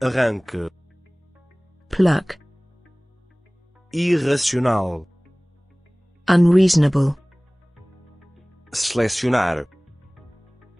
arranque, pluck, irracional, unreasonable, selecionar,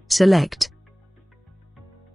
select,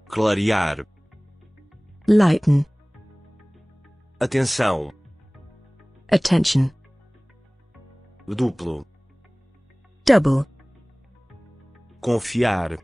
clarear, lighten, atenção, attention, duplo, double, confiar,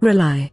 rely,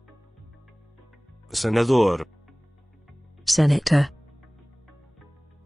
senador, senator,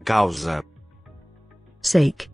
causa, sake,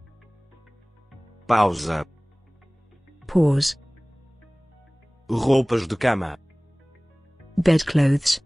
pausa, pause, roupas de cama, bedclothes,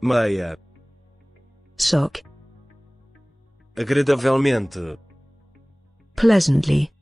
meia, sock, agradavelmente, pleasantly,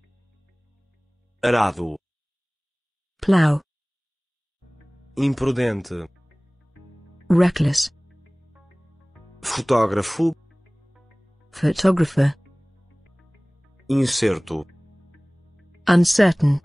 arado, plow, imprudente, reckless, fotógrafo, photographer, incerto, uncertain,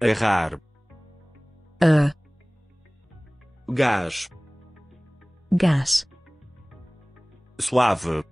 errar, er, gás, gas, suave,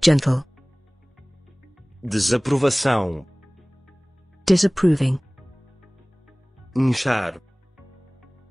gentle, desaprovação, disapproving, inchar,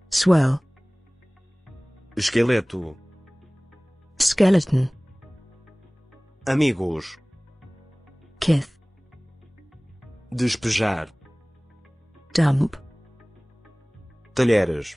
swell, esqueleto, skeleton, amigos, kith, despejar, dump, talheres,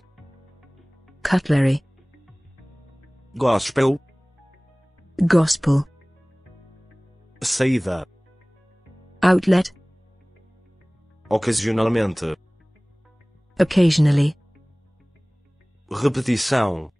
cutlery, gospel, gospel, saída, outlet, ocasionalmente, occasionally, repetição,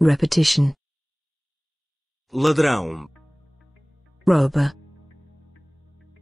repetition, ladrão, robber,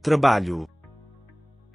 trabalho,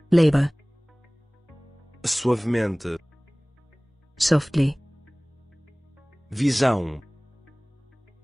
labor, suavemente, softly, visão,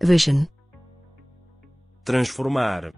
vision, transformar,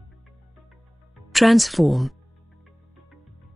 transform,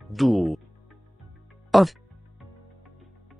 do, of,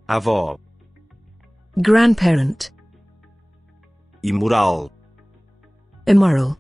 avó, grandparent, imoral, immoral,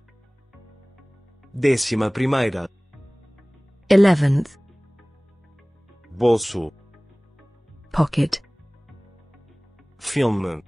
décima primeira, eleventh, bolso, pocket, filme,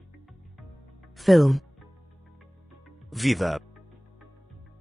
film, vida,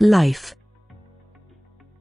life,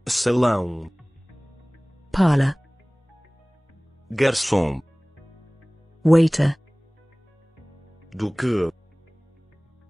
salão, parlor, garçom, waiter, do que,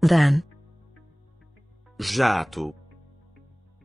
than, jato,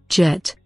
jet,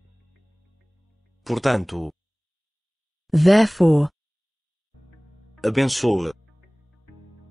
portanto, therefore, abençoe,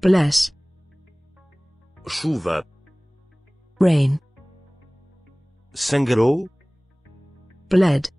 bless, chuva, rain, sangrou, bled,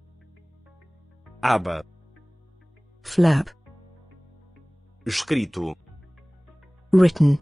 aba, flap, escrito, written,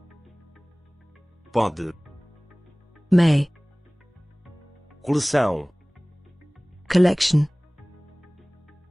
pode, may, coleção, collection,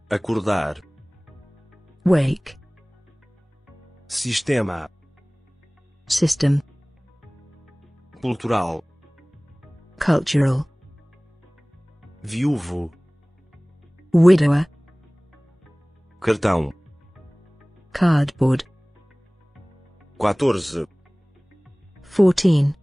acordar, wake, sistema, system, cultural, cultural, viúvo, widower, cartão, cardboard, 14, 14,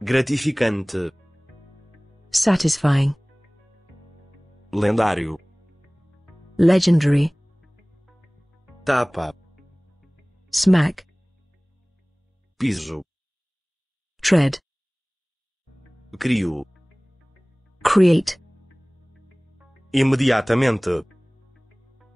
gratificante, satisfying, lendário, legendary, tapa, smack, piso, tread, crio, create, imediatamente,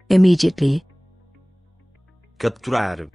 immediately, capturar,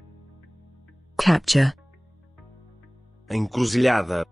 capture, encruzilhada,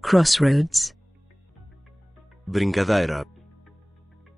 crossroads, brincadeira,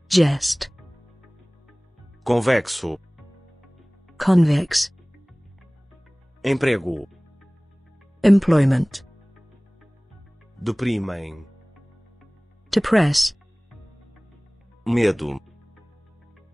jest, convexo, convex, emprego, employment, deprimem, depress, medo,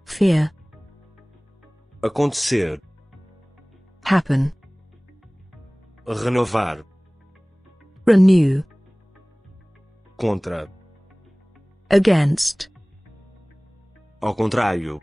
fear, acontecer, happen, renovar, renew, contra, against, ao contrário,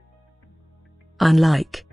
unlike,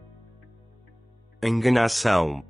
enganação,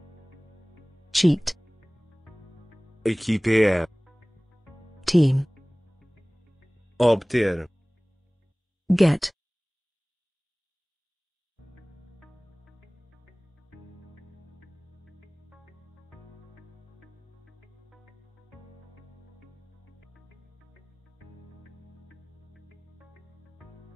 cheat, equipe é, team, obter, get,